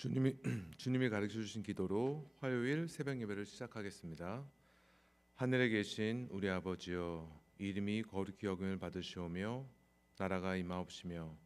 주님이 주님이 가르쳐 주신 기도로 화요일 새벽 예배를 시작하겠습니다. 하늘에 계신 우리 아버지여 이름이 거룩히 여김을 받으시오며 나라가 임하옵시며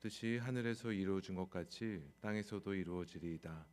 뜻이 하늘에서 이루어진 것 같이 땅에서도 이루어지리이다.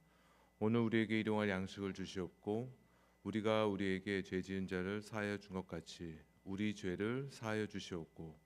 오늘 우리에게 일용할 양식을 주시옵고 우리가 우리에게 죄 지은 자를 사하여 준 것 같이 우리 죄를 사하여 주시옵고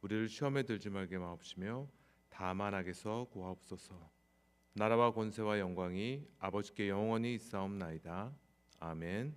우리를 시험에 들지 말게 마옵시며 다만 악에서 구하옵소서. 나라와 권세와 영광이 아버지께 영원히 있사옵나이다. 아멘.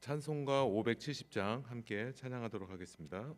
찬송가 570장 함께 찬양하도록 하겠습니다.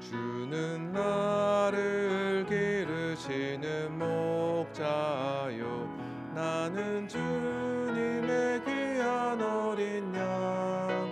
주는 나를 기르시는 목 자요. 나는 주님의 귀한 어린 양.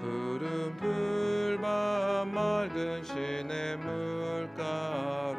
푸른 풀밭 맑은 시내 물가로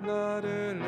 나를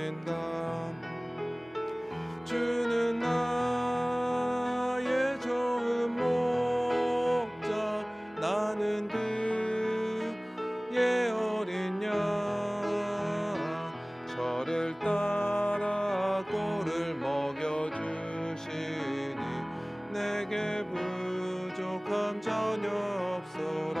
내게 부족함 전혀 없소라.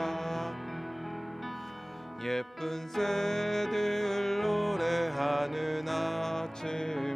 예쁜 새들 노래하는 아침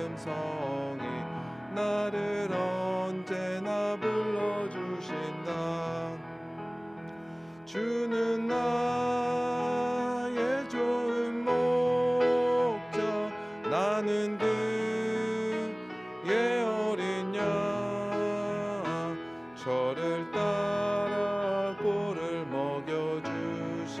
저를 따라 꼴을 먹여주시니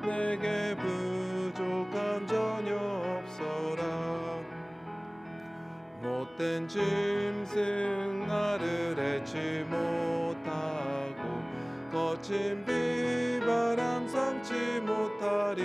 내게 부족함 전혀 없어라. 못된 짐승 나를 해치 못하고 거친 비바람 삼지 못하리.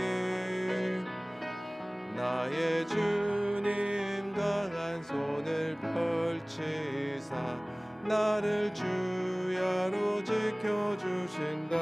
나의 주님 강한 손을 펼치사 나를 주야로 지켜주신다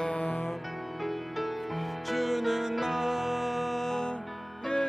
주는 나의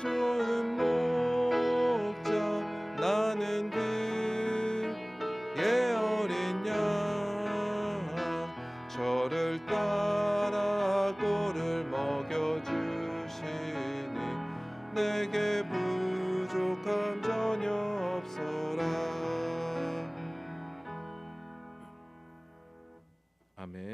좋은 목자 나는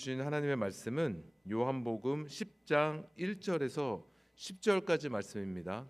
주신 하나님의 말씀은 요한복음 10장 1절에서 10절까지 말씀입니다.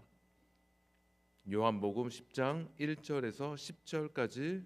요한복음 10장 1절에서 10절까지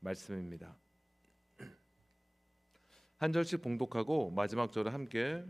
말씀입니다. 한 절씩 봉독하고 마지막 절을 함께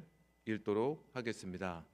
읽도록 하겠습니다.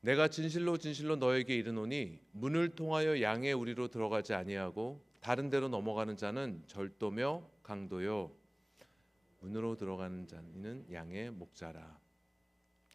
내가 진실로 진실로 너에게 이르노니 문을 통하여 양의 우리로 들어가지 아니하고 다른 데로 넘어가는 자는 절도며 강도요 문으로 들어가는 자는 양의 목자라.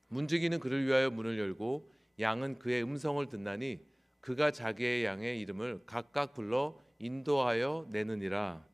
문지기는 그를 위하여 문을 열고 양은 그의 음성을 듣나니 그가 자기의 양의 이름을 각각 불러 인도하여 내느니라.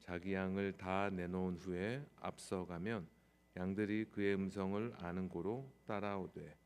자기 양을 다 내놓은 후에 앞서가면 양들이 그의 음성을 아는 고로 따라오되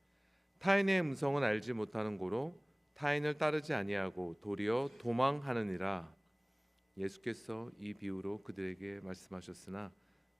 타인의 음성은 알지 못하는 고로 타인을 따르지 아니하고 도리어 도망하느니라. 예수께서 이 비유로 그들에게 말씀하셨으나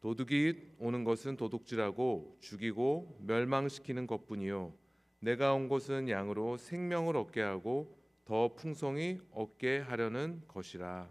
도둑이 오는 것은 도둑질하고 죽이고 멸망시키는 것뿐이요 내가 온 것은 양으로 생명을 얻게 하고 더 풍성히 얻게 하려는 것이라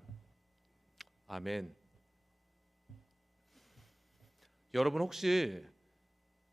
아멘. 여러분 혹시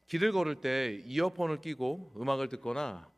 길을 걸을 때 이어폰을 끼고 음악을 듣거나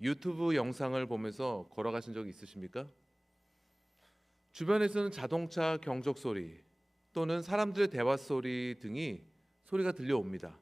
유튜브 영상을 보면서 걸어가신 적 있으십니까? 주변에서는 자동차 경적 소리 또는 사람들의 대화 소리 등이 소리가 들려옵니다.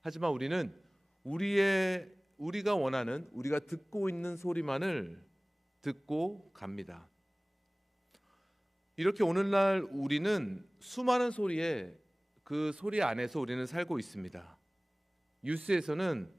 하지만 우리는 우리의 우리가 원하는 우리가 듣고 있는 소리만을 듣고 갑니다. 이렇게 오늘날 우리는 수많은 소리에 그 소리 안에서 우리는 살고 있습니다. 뉴스에서는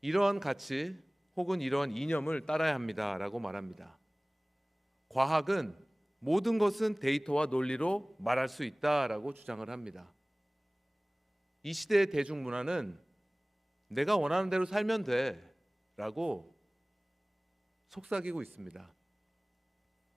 이러한 가치 혹은 이러한 이념을 따라야 합니다라고 말합니다. 과학은 모든 것은 데이터와 논리로 말할 수 있다라고 주장을 합니다. 이 시대의 대중문화는 내가 원하는 대로 살면 돼라고 속삭이고 있습니다.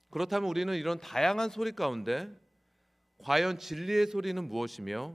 그렇다면 우리는 이런 다양한 소리 가운데 과연 진리의 소리는 무엇이며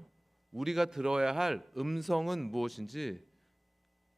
우리가 들어야 할 음성은 무엇인지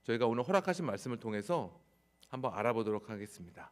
저희가 오늘 허락하신 말씀을 통해서 한번 알아보도록 하겠습니다.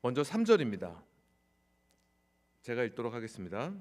먼저 3절입니다. 제가 읽도록 하겠습니다.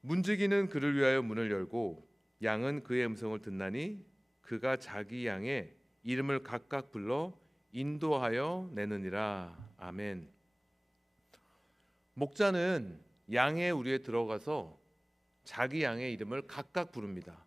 문지기는 그를 위하여 문을 열고 양은 그의 음성을 듣나니 그가 자기 양의 이름을 각각 불러 인도하여 내느니라. 아멘. 목자는 양의 우리에 들어가서 자기 양의 이름을 각각 부릅니다.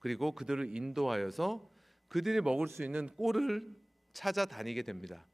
그리고 그들을 인도하여서 그들이 먹을 수 있는 꼴을 찾아다니게 됩니다.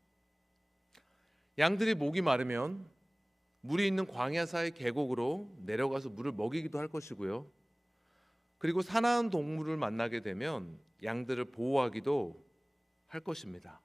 양들이 목이 마르면 물이 있는 광야사의 계곡으로 내려가서 물을 먹이기도 할 것이고요. 그리고 사나운 동물을 만나게 되면 양들을 보호하기도 할 것입니다.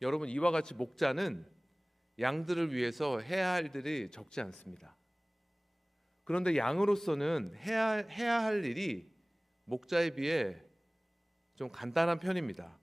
여러분 이와 같이 목자는 양들을 위해서 해야 할 일이 적지 않습니다. 그런데 양으로서는 해야, 해야 할 일이 목자에 비해 좀 간단한 편입니다.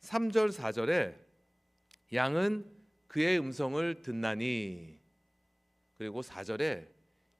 3절 4절에 양은 그의 음성을 듣나니 그리고 4절에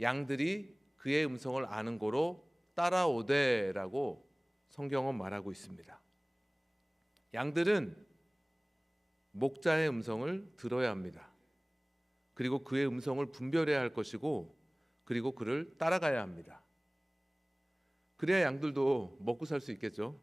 양들이 그의 음성을 아는 고로 따라오되라고 성경은 말하고 있습니다. 양들은 목자의 음성을 들어야 합니다. 그리고 그의 음성을 분별해야 할 것이고 그리고 그를 따라가야 합니다. 그래야 양들도 먹고 살 수 있겠죠.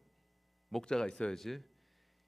목자가 있어야지.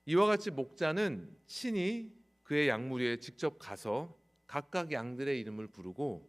이와 같이 목자는 친히 그의 양무리에 직접 가서 각각 양들의 이름을 부르고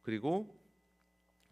그리고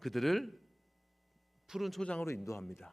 그들을 푸른 초장으로 인도합니다.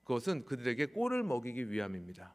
그것은 그들에게 꼴을 먹이기 위함입니다.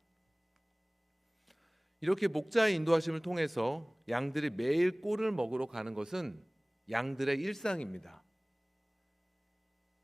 이렇게 목자의 인도하심을 통해서 양들이 매일 꼴을 먹으러 가는 것은 양들의 일상입니다.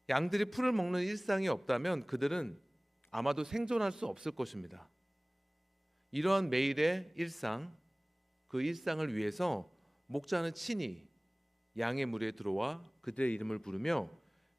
양들이 풀을 먹는 일상이 없다면 그들은 아마도 생존할 수 없을 것입니다. 이러한 매일의 일상, 그 일상을 위해서 목자는 친히 양의 무리에 들어와 그들의 이름을 부르며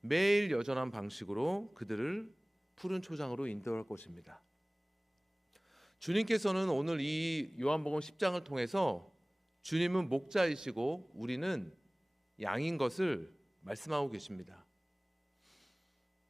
매일 여전한 방식으로 그들을 푸른 초장으로 인도할 것입니다. 주님께서는 오늘 이 요한복음 10장을 통해서 주님은 목자이시고 우리는 양인 것을 말씀하고 계십니다.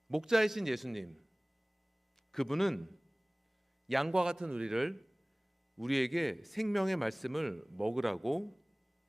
목자이신 예수님, 그분은 양과 같은 우리를 우리에게 생명의 말씀을 먹으라고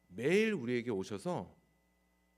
매일 우리에게 오셔서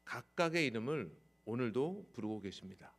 각각의 이름을 오늘도 부르고 계십니다.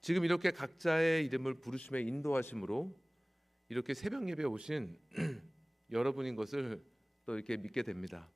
지금 이렇게 각자의 이름을 부르심에 인도하심으로 이렇게 새벽 예배 오신 여러분인 것을 또 이렇게 믿게 됩니다.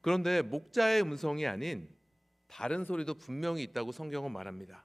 그런데 목자의 음성이 아닌 다른 소리도 분명히 있다고 성경은 말합니다.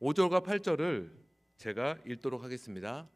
5절과 8절을 제가 읽도록 하겠습니다.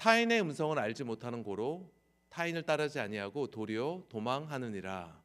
타인의 음성을 알지 못하는 고로 타인을 따르지 아니하고 도리어 도망하느니라.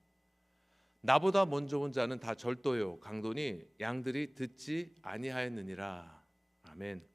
나보다 먼저 온 자는 다 절도요 강도니 양들이 듣지 아니하였느니라. 아멘.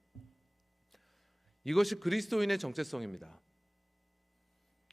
이것이 그리스도인의 정체성입니다.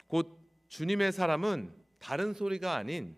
곧 주님의 사람은 다른 소리가 아닌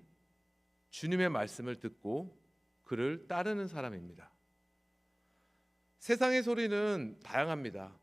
주님의 말씀을 듣고 그를 따르는 사람입니다. 세상의 소리는 다양합니다.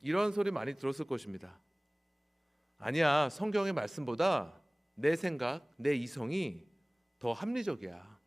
이런 소리 많이 들었을 것입니다. 아니야, 성경의 말씀보다 내 생각, 내 이성이 더 합리적이야.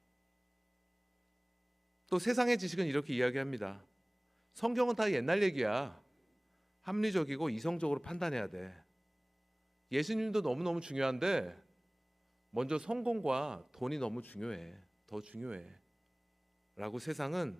또 세상의 지식은 이렇게 이야기합니다. 성경은 다 옛날 얘기야. 합리적이고 이성적으로 판단해야 돼. 예수님도 너무너무 중요한데 먼저 성공과 돈이 너무 중요해. 더 중요해. 라고 세상은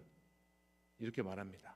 이렇게 말합니다.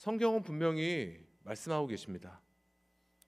성경은 분명히 말씀하고 계십니다.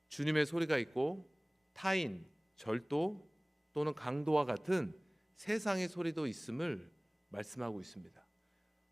주님의 소리가 있고 타인, 절도 또는 강도와 같은 세상의 소리도 있음을 말씀하고 있습니다.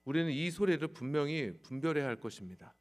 우리는 이 소리를 분명히 분별해야 할 것입니다.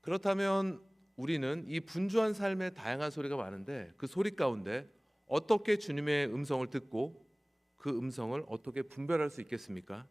그렇다면 우리는 이 분주한 삶의 다양한 소리가 많은데 그 소리 가운데 어떻게 주님의 음성을 듣고 그 음성을 어떻게 분별할 수 있겠습니까?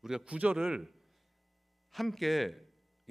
우리가 구절을 함께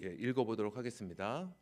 예, 읽어보도록 하겠습니다.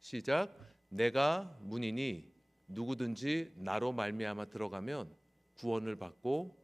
시작. 내가 문이니 누구든지 나로 말미암아 들어가면 구원을 받고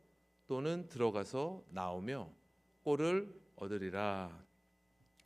또는 들어가서 나오며 꼴을 얻으리라.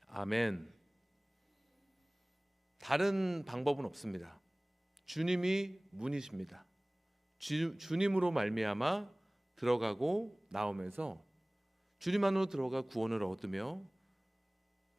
아멘. 다른 방법은 없습니다. 주님이 문이십니다. 주, 주님으로 말미암아 들어가고 나오면서 주님 안으로 들어가 구원을 얻으며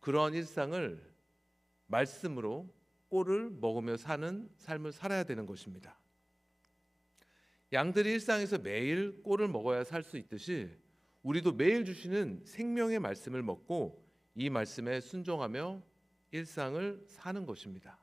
그러한 일상을 말씀으로 꼴을 먹으며 사는 삶을 살아야 되는 것입니다. 양들이 일상에서 매일 꼴을 먹어야 살 수 있듯이 우리도 매일 주시는 생명의 말씀을 먹고 이 말씀에 순종하며 일상을 사는 것입니다.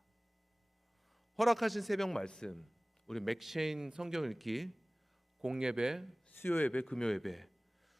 허락하신 새벽 말씀, 우리 맥쉐인 성경 읽기, 공예배, 수요예배, 금요예배,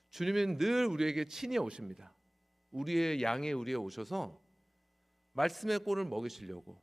주님은 늘 우리에게 친히 오십니다. 우리의 양의 우리에 오셔서 말씀의 꼴을 먹이시려고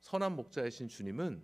선한 목자이신 주님은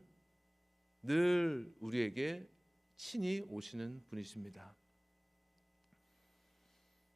늘 우리에게 친히 오시는 분이십니다.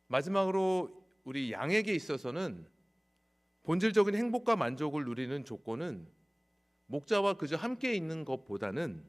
마지막으로 우리 양에게 있어서는 본질적인 행복과 만족을 누리는 조건은 목자와 그저 함께 있는 것보다는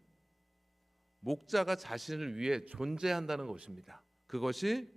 목자가 자신을 위해 존재한다는 것입니다. 그것이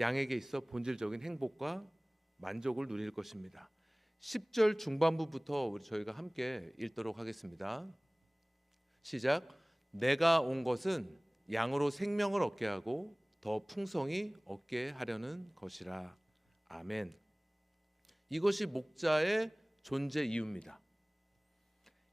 양에게 있어 본질적인 행복과 만족을 누릴 것입니다. 10절 중반부부터 우리 저희가 함께 읽도록 하겠습니다. 시작. 내가 온 것은 양으로 생명을 얻게 하고 더 풍성히 얻게 하려는 것이라. 아멘. 이것이 목자의 존재 이유입니다.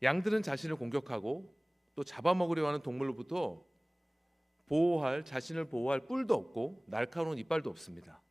양들은 자신을 공격하고 또 잡아먹으려 하는 동물로부터 보호할 자신을 보호할 뿔도 없고 날카로운 이빨도 없습니다.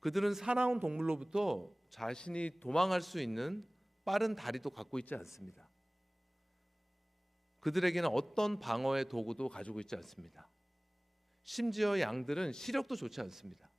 그들은 사나운 동물로부터 자신이 도망할 수 있는 빠른 다리도 갖고 있지 않습니다. 그들에게는 어떤 방어의 도구도 가지고 있지 않습니다. 심지어 양들은 시력도 좋지 않습니다.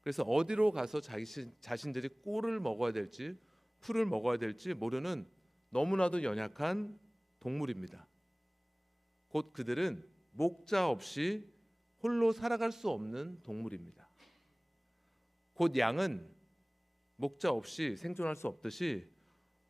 그래서 어디로 가서 자신, 자신들이 꿀을 먹어야 될지 풀을 먹어야 될지 모르는 너무나도 연약한 동물입니다. 곧 그들은 목자 없이 홀로 살아갈 수 없는 동물입니다. 곧 양은 목자 없이 생존할 수 없듯이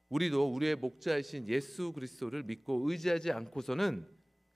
우리도 우리의 목자이신 예수 그리스도를 믿고 의지하지 않고서는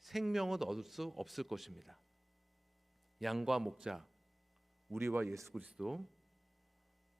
생명을 얻을 수 없을 것입니다. 양과 목자, 우리와 예수 그리스도,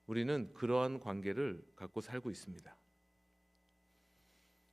우리는 그러한 관계를 갖고 살고 있습니다.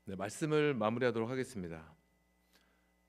네, 말씀을 마무리하도록 하겠습니다.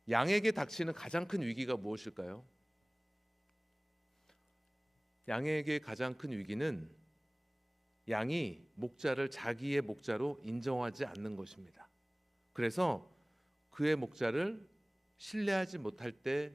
양에게 닥치는 가장 큰 위기가 무엇일까요? 양에게 가장 큰 위기는 양이 목자를 자기의 목자로 인정하지 않는 것입니다. 그래서 그의 목자를 신뢰하지 못할 때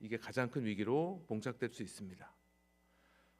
이게 가장 큰 위기로 봉착될 수 있습니다.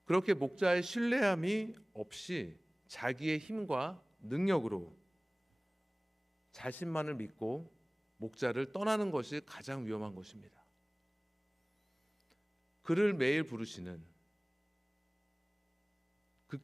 그렇게 목자의 신뢰함이 없이 자기의 힘과 능력으로 자신만을 믿고 목자를 떠나는 것이 가장 위험한 것입니다. 그를 매일 부르시는 그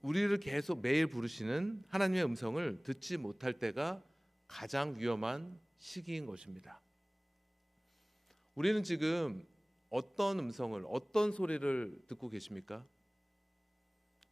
우리를 계속 매일 부르시는 하나님의 음성을 듣지 못할 때가 가장 위험한 시기인 것입니다. 우리는 지금 어떤 음성을 어떤 소리를 듣고 계십니까?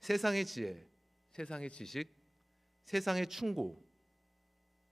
세상의 지혜, 세상의 지식, 세상의 충고,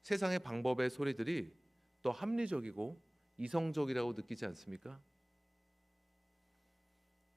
세상의 방법의 소리들이 또 합리적이고 이성적이라고 느끼지 않습니까?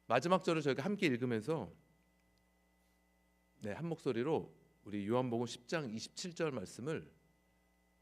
마지막 절을 저희가 함께 읽으면서 네, 한 목소리로 우리 요한복음 10장 27절 말씀을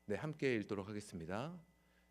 네, 함께 읽도록 하겠습니다.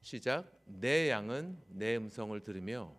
시작. 내 양은 내 음성을 들으며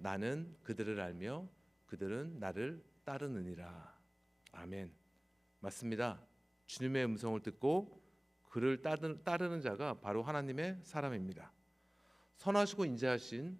나는 그들을 알며 그들은 나를 따르느니라. 아멘. 맞습니다. 주님의 음성을 듣고 그를 따르는, 자가 바로 하나님의 사람입니다. 선하시고 인자하신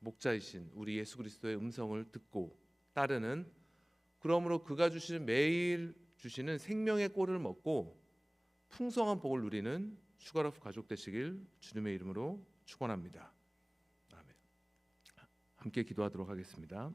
목자이신 우리 예수 그리스도의 음성을 듣고 따르는 그러므로 그가 주시는 매일 주시는 생명의 꼴을 먹고 풍성한 복을 누리는 슈가로프 가족 되시길 주님의 이름으로 축원합니다. 아멘. 함께 기도하도록 하겠습니다.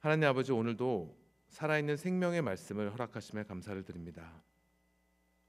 하나님 아버지 오늘도 살아있는 생명의 말씀을 허락하심에 감사를 드립니다.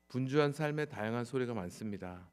분주한 삶의 다양한 소리가 많습니다.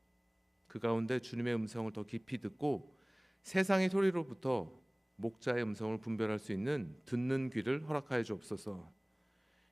그 가운데 주님의 음성을 더 깊이 듣고 세상의 소리로부터 목자의 음성을 분별할 수 있는 듣는 귀를 허락하여 주옵소서.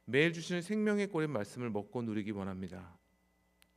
매일 주시는 생명의 꼴의 말씀을 먹고 누리기 원합니다.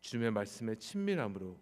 주님의 말씀의 친밀함으로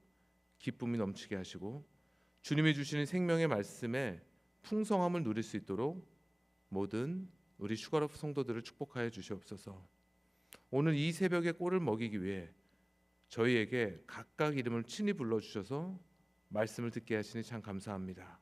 기쁨이 넘치게 하시고 주님이 주시는 생명의 말씀에 풍성함을 누릴 수 있도록 모든 우리 슈가로프 성도들을 축복하여 주시옵소서. 오늘 이 새벽의 꼴을 먹이기 위해 저희에게 각각 이름을 친히 불러 주셔서 말씀을 듣게 하시니 참 감사합니다.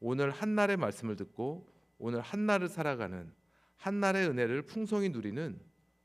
오늘 한날의 말씀을 듣고 오늘 한날을 살아가는 한날의 은혜를 풍성히 누리는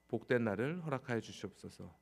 복된 날을 허락하여 주시옵소서.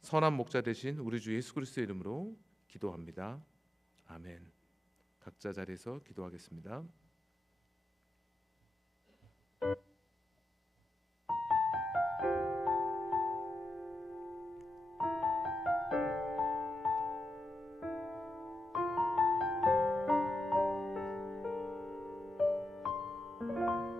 선한 목자 되신 우리 주 예수 그리스도의 이름으로 기도합니다. 아멘. 각자 자리에서 기도하겠습니다.